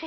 Eu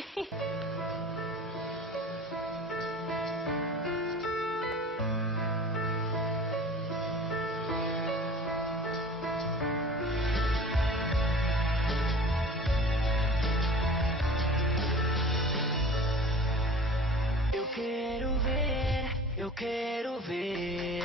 quero ver, eu quero ver.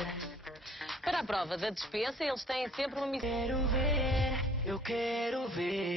Para a prova da dispensa, eles têm sempre uma missão. Quero ver, eu quero ver.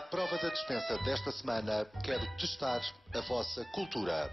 A prova da dispensa desta semana, quero testar a vossa cultura.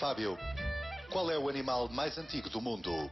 Fábio, qual é o animal mais antigo do mundo?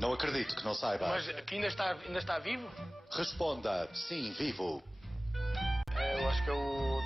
Não acredito que não saiba. Mas aqui ainda está, ainda está vivo? Responda sim, vivo. É, eu acho que é o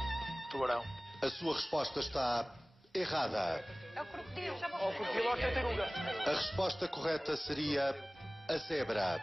tubarão. A sua resposta está errada. É o crocodilo. Já Ou o crocodilo ou a tartaruga. A resposta correta seria a zebra.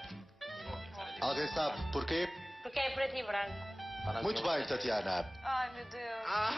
Alguém sabe porquê? Porque é preto e branco. Muito bem, Tatiana. Ai, meu Deus. Não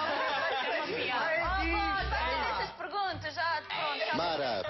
vai piada. Oh, pá, faz essas perguntas. Já, pronto. Mara,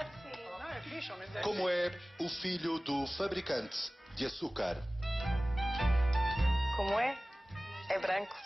Não, é é como é o filho do fabricante de açúcar? Como é? É branco.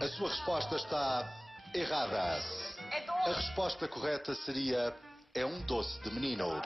A sua resposta está errada. É A resposta correta seria é um doce de menino.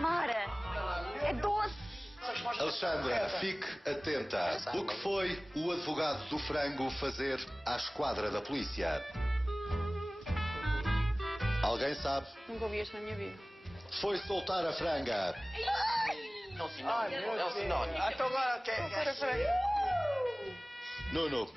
Mara, é doce. Alexandra, fique atenta. O que foi o advogado do frango fazer à esquadra da polícia? Alguém sabe? Nunca ouvi isto na minha vida. Foi soltar a franga. Ai, meu Deus. Ah, Então agora quer... Nuno,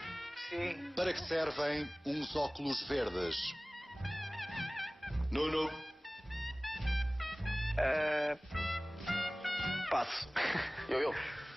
Sim. para que servem uns óculos verdes? Nuno, É... Passo. Eu, eu.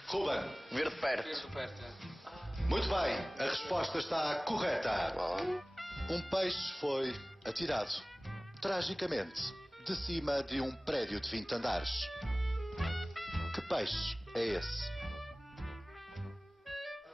Ruben, Verde perto. muito bem, a resposta está correta. Um peixe foi atirado, tragicamente, de cima de um prédio de 20 andares. Que peixe é esse?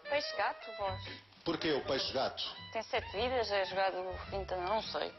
Peixe gato, vós. Porquê o peixe-gato? Tem sete vidas, é jogado 20 anos, não sei.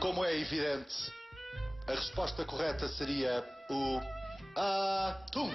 Como é evidente, a resposta correta seria o atum.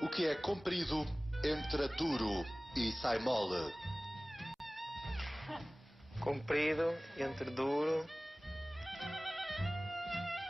O que é comprido, entra duro e sai mole. Comprido, entre duro.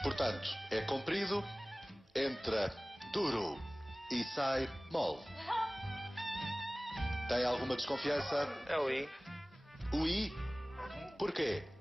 Portanto, é comprido, entra duro e sai mole. Tem alguma desconfiança? É o I. O I? Porquê?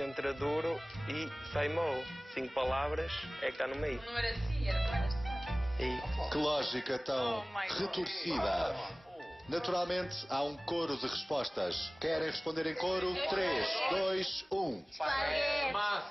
Entre duro e sai mole. Cinco palavras é que está no meio. Não era assim, era mais. I. Que lógica tão Oh, retorcida. Naturalmente, há um coro de respostas. Querem responder em coro? 3, 2, 1.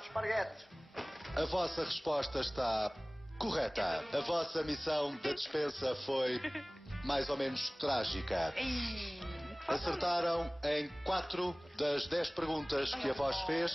Esparguete. A vossa resposta está correta. A vossa missão da dispensa foi mais ou menos trágica. Acertaram em 4 das 10 perguntas que a voz fez.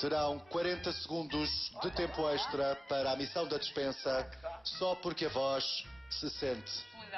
Terão 40 segundos de tempo extra para a missão da dispensa, só porque a voz se sente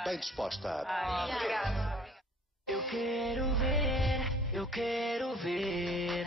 bem disposta. Eu quero ver, eu quero ver.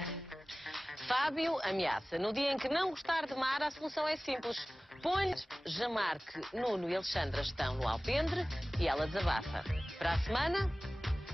Fábio ameaça. No dia em que não gostar de Mara, a solução é simples. Põe Jamar que Nuno e Alexandra estão no alpendre e ela desabafa. Para a semana,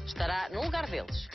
estará no lugar deles.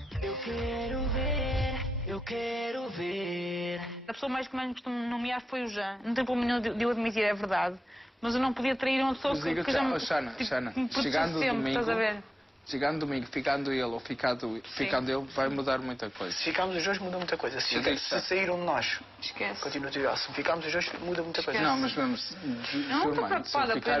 Eu quero ver, eu quero ver. A pessoa mais que mais me costumo nomear foi o Jean. Não tem problema nenhum de eu admitir, é verdade. Mas eu não podia trair uma pessoa Mas que, digo-te, que já me, oh, Xana, tipo, Xana, que chegando sempre, domingo- estás a ver? Chegando domingo, ficando ele ou ficando, ficando ele, vai mudar muita coisa. Se ficarmos os dois, muda muita coisa. Se, fica- se sair um de nós, Esquece. continua a tirar. Se ficarmos os dois, muda muita coisa. Não, mas mesmo se, Eu não estou preocupada ficar- pelas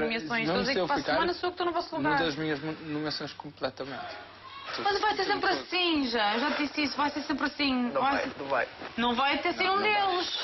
nomeações. Estou a dizer que para a ficar, semana sou eu que estou no vosso lugar. Muda as minhas nomeações completamente. Mas vai ser sempre assim, já. Eu já te disse isso. Vai ser sempre assim. Não vai, não vai. Não vai ter ser um deles.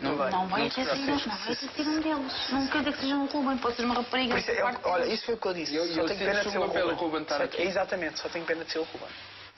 Não, vai. Não vai não um deles. assim. Não vai ser um deles. Não quer dizer que seja um Ruben. Pode ser uma rapariga. Isso, é- parte olha, isso foi o que eu disse. Eu- só eu tenho pena de ser o Ruben. Ruben estar aqui. Exatamente, só tenho pena de ser o Ruben.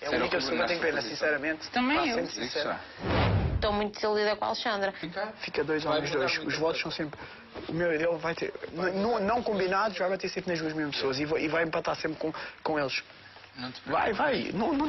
É a única pessoa que eu tenho pena, sinceramente. Também eu. sincero. já. Estou muito desiludida com a Alexandra. Fica? Dois homens, dois. Os votos são sempre. O meu e dele vai ter. Não, não combinados, vai bater sempre nas duas mesmas pessoas e vai, e vai empatar sempre com, com eles. Não te Vai, vai. Não, não...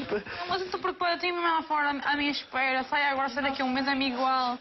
Mas eu estou preocupada, eu tenho mesmo lá fora à minha espera. Sai agora, sai daqui a um mês, é-me igual.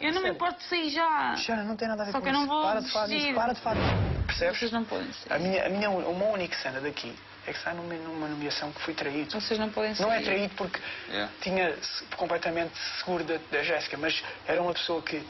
Eu não me importo de sair já. Xana, não tem nada a ver Só com que eu não isso. vou Para de falar disso, para de falar disso. Percebes? Vocês não podem sair. A minha, a minha, uma única cena daqui é que sai numa, numa nomeação que fui traído. Vocês não podem sair. Não é traído porque Yeah. tinha se- completamente seguro da, da Jéssica, mas era uma pessoa que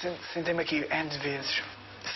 se- sentei-me aqui N vezes.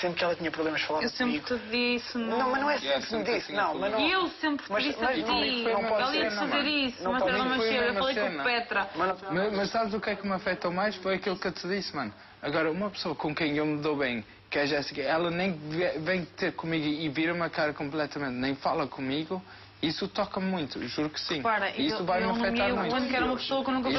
Sempre que ela tinha problemas falava Eu sempre comigo. te disse, não. Não, mas não é Yeah, sempre que me sempre disse, tinha não, mas não. E eu sempre te Mas- disse mas a não- ti. não pode Ela ia ser, te não, fazer isso, Não mas pode ela ser. não Foi a mexeu. Eu falei com o Petra. Mas Mas, mas sabes o que é que me afetou mais? Foi aquilo que eu te disse, mano. Agora, uma pessoa com quem eu me dou bem, que é a Jéssica, ela nem ve- vem ter comigo e vira-me a cara completamente, nem fala comigo. Isso toca-me muito, juro que sim. Para, isso eu, vai-me eu afetar o muito. Ruben, que era uma pessoa que eu nunca Isso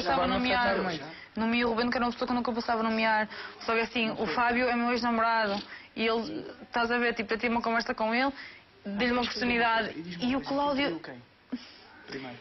passava a vai-me nomear. Nomeei o Ruben, que era uma pessoa que eu nunca passava a nomear. Só que assim, o Fábio é meu ex-namorado. E ele, estás a ver, tipo, eu tive uma conversa com ele, dei-lhe uma oportunidade. E o Cláudio.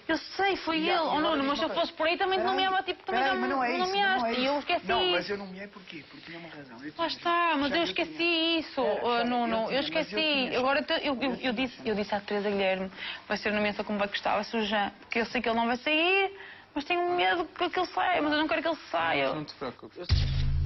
Eu sei, foi ele. Oh, Nuno, mas se eu fosse por aí também te nomeava, tipo, também Peraí, não não é isso, nomeaste. não é E eu esqueci. Não, mas eu nomeei porquê? Porque tinha uma razão. Eu Lá está, mas eu eu esqueci tinha. isso, É, oh, Nuno. eu Eu eu esqueci. tinha. Agora eu, eu, eu disse, eu disse à Teresa Guilherme, vai ser nomeação como vai gostar, vai ser o Jean, porque eu sei que ele não vai sair, mas tenho medo que que ele saia, mas eu não quero que ele saia. Não te preocupes.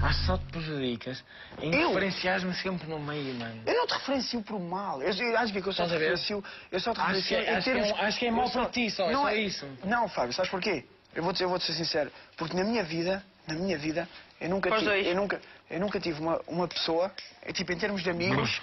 Ah, só te prejudicas em Eu? referenciar-me sempre no meio, mano. Eu não te referencio por mal. Eu, eu acho que eu só Estás te referencio. Eu só te Acho referencio que- em acho que é termos. um- acho que é eu mau para ti só, é não só isso. Não, Fábio, sabes porquê? Eu vou-te eu vou ser sincero. Porque na minha vida, na minha vida, eu nunca tive. dois. Eu nunca, eu nunca tive uma, uma pessoa, é, tipo, em termos de amigos,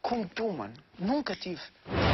como tu, mano. Nunca tive.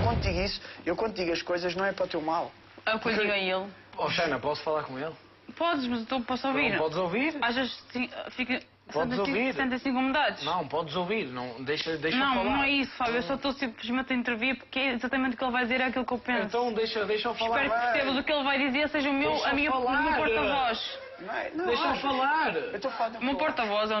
Quando digo isso, eu quando digo as coisas não é para o teu mal. É o que eu digo a ele. Oh, Xana, posso falar com ele? Podes, mas eu posso ouvir. Não podes ouvir? Às vezes sim, fica. Podes ouvir. Sentem-se incomodados. Não, podes ouvir. Não, deixa, deixa não, falar. não é isso, Fábio. Eu só estou simplesmente a intervir porque é exatamente o que ele vai dizer, é aquilo que eu penso. Então deixa, deixa eu falar. Espero que percebas o que ele vai dizer, seja o meu, Deixa a minha, o falar. meu porta-voz. Não é? Não, Deixa eu falar. Eu estou a falar do que meu eu acho. porta-voz é o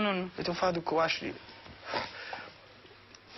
Nuno. Eu estou a falar do que eu acho.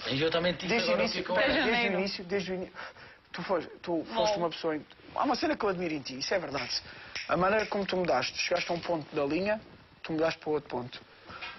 E eu também te disse Desde o início, que. Desde desde o início, desde o início, tu foste, tu foste uma pessoa. em- Há uma cena que eu admiro em ti, isso é verdade. A maneira como tu mudaste, chegaste a um ponto da linha, tu mudaste para outro ponto.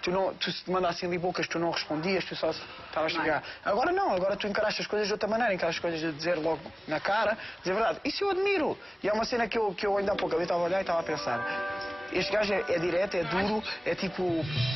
Tu, não, tu se te mandassem ali bocas, tu não respondias, tu só estavas a chegar. Agora não, agora tu encaraste as coisas de outra maneira, encaraste as coisas de dizer logo na cara, dizer a verdade. Isso eu admiro. E é uma cena que eu, que eu ainda há pouco ali estava a olhar e estava a pensar. Este gajo é, é direto, é duro, é tipo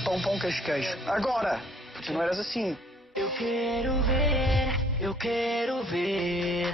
pão, pão, queijo, queijo. Agora, tu não eras assim. Eu quero ver, eu quero ver.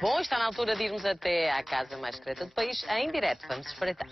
Bom, está na altura de irmos até à casa mais secreta do país, em direto. Vamos espreitar.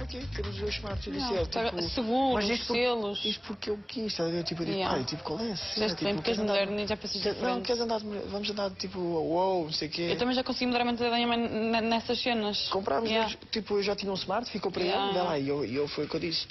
Ok, temos dois smarts, tá- tipo, seguros, mas isto por- selos. Isto porque eu quis, estás a ver? Tipo, eu digo, Yeah. pai, tipo, qual é a cena? Fizeste bem, Tipo, porque és queres andar- mulher, nem já pensas Quer- Não, queres andar, de- vamos andar, tipo, wow, não sei o quê. Eu também já consegui mudar a mentalidade da minha mãe nessas cenas. Comprámos, Yeah. dois, tipo, eu já tinha um smart, ficou para Yeah. ele, vê lá, e eu, eu foi o que eu disse.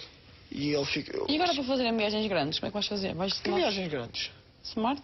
E ele ficou... E agora para fazer viagens grandes, como é que vais fazer? Vais de Que smart? viagens grandes? Smart?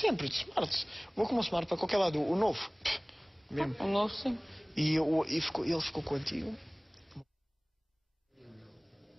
Sempre de smart. Vou com o smart para qualquer lado, o novo. Mesmo. O novo, sim. E, eu, e ficou, ele ficou contigo.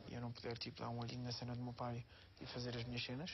E eu não poder, tipo, dar um olhinho na cena do meu pai e fazer as minhas cenas.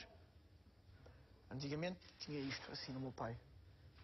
Antigamente tinha isto assim no meu pai.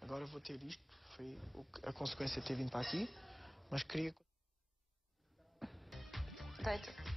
Agora vou ter isto. Foi o que- a consequência de ter vindo para aqui. Mas queria. Deita.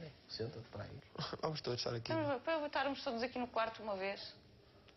Quiser. Senta-te para aí. Vamos todos estar aqui. Para estarmos todos aqui no quarto uma vez.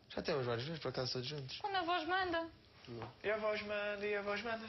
Já temos várias vezes, por acaso todos juntos. Quando a voz manda. E a voz manda, e a voz manda.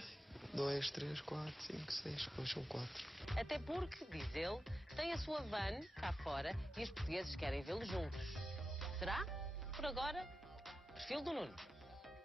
2, 3, 4, 5, 6, depois são 4. Até porque, diz ele, tem a sua van cá fora e os portugueses querem vê-lo juntos. Será? Por agora, perfil do Nuno.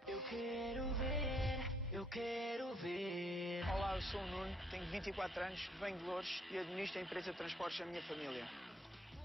Eu quero ver, eu quero ver. Olá, eu sou o Nuno, tenho 24 anos, venho de Lourdes e administro a empresa de transportes da minha família.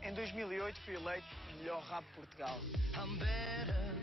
Em 2008 fui eleito o melhor rap de Portugal. I'm better,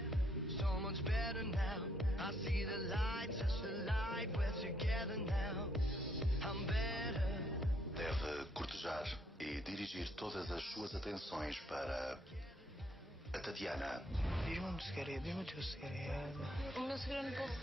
so much better now. I see the light, touch the light, we're together now. I'm better. Deve cortejar e dirigir todas as suas atenções para a Tatiana. Diz-me um segredo, diz-me o teu segredo. O meu segredo não posso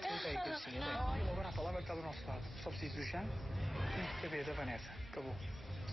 que assim, Ele agora a palavra está do nosso lado. Só preciso do Jean e saber da Vanessa. Acabou.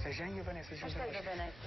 Se a Jean e a Vanessa juntas,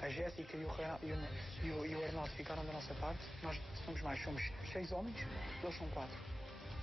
a Jéssica e o, Renan- e, o, e, o, Arnaldo ficaram da nossa parte, nós somos mais. Somos seis homens, eles são quatro.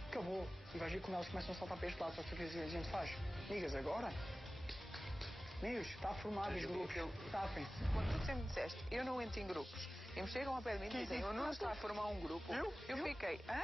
Acabou. E vais ver como eles começam a saltar para este lado. Só que o que a gente faz? Migas, agora? Amigos, está formado os grupos. Tapem-se. Quando tu sempre disseste, eu não entro em grupos, Eles chegam ao pé de mim e dizem, eu não estou a formar um grupo. Eu? Eu fiquei, hã?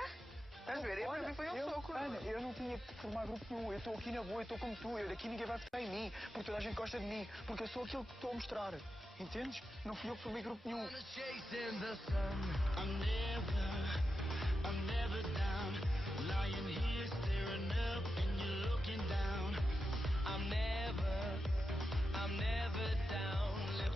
Estás a ver? Eu, para mim foi um eu, soco. Ana, eu não tinha que formar grupo nenhum. Eu estou aqui na boa, eu estou como tu. Eu daqui ninguém vai votar em mim. Porque toda a gente gosta de mim. Porque eu sou aquilo que estou a mostrar. Entendes? Não fui eu que formei grupo nenhum. Chasing the sun. I'm never, I'm never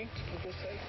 Eu sei.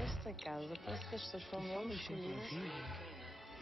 Nesta casa parece que as pessoas foram mesmo escolhidas.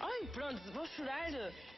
Ai, pronto, vou chorar.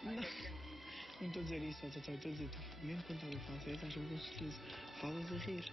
Não estou a dizer isso, estou a dizer, mesmo quando estás a falar sério, estás com certeza. Falas a rir.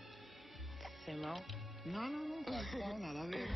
Sem mal? Não, não, não, claro, não, nada a ver.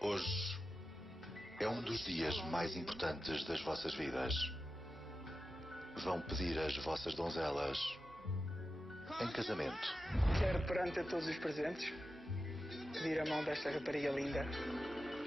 Hoje é um dos dias mais importantes das vossas vidas. Vão pedir as vossas donzelas em casamento. Quero, perante a todos os presentes, pedir a mão desta rapariga linda.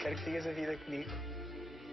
Quero que sigas a vida comigo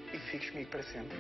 e que fiques comigo para sempre.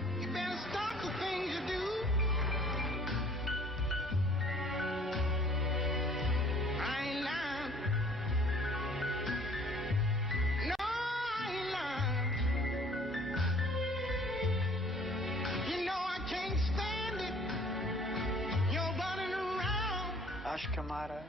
Acho que a Mara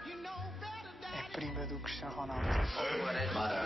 prima do Cristiano Ronaldo. Mara,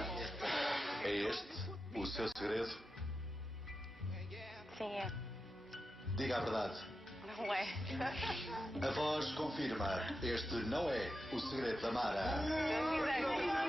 é este o seu segredo? Sim, é. Diga a verdade. Não é. A voz confirma. Este não é o segredo da Mara.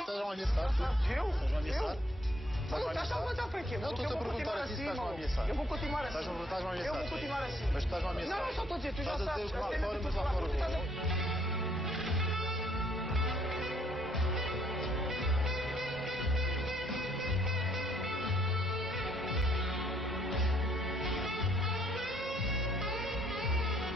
Estás a ameaçar? Eu? Estás a ameaçar? Eu? Estás a ameaçar para quê? Não, estou-te eu a vou perguntar continuar aqui se assim, estás-me a ameaçar. Eu vou continuar assim. Estás-me a ameaçar? Eu vou continuar assim. Mas estás-me a ameaçar. Não, eu só estou a dizer, tu já Estás a sabes. dizer lá a cena fora, mas lá fora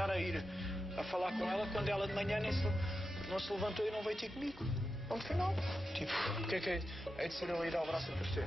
a ir a falar com ela quando ela de manhã nem se, não se levantou e não veio ter comigo. Ponto final. Tipo, o que é que é, é de ser eu ir ao braço a torcer?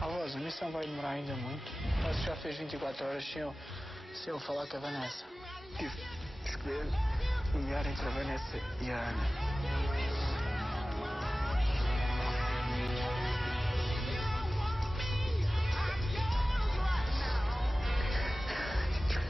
Ah, a missão vai demorar ainda muito. Mas já fez 24 horas sem eu, sem eu falar com a Vanessa. Tive de escolher nomear entre a Vanessa e a Ana.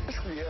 Escolhi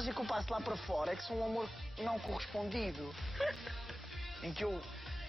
A imagem que eu passo lá para fora é que sou um amor não correspondido. em que eu,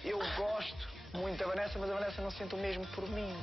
eu gosto muito da Vanessa, mas a Vanessa não sente o mesmo por mim.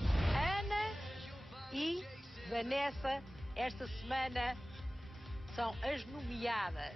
Ana e Vanessa, esta semana, são as nomeadas.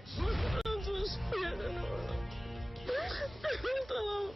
Tchau,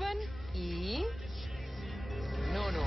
Ruben e. Nuno.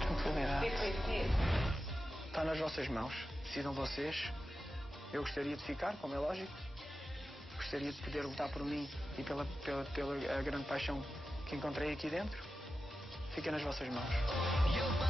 Tranquilidade. Está nas vossas mãos. Decidam vocês. Eu gostaria de ficar, como é lógico. Gostaria de poder lutar por mim e pela, pela, pela grande paixão que encontrei aqui dentro. Fica nas vossas mãos.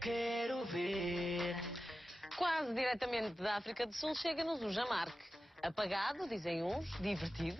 Quero ver. Quase diretamente da África do Sul chega-nos o Jean-Marc. Apagado, dizem uns, divertido,